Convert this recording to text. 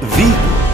the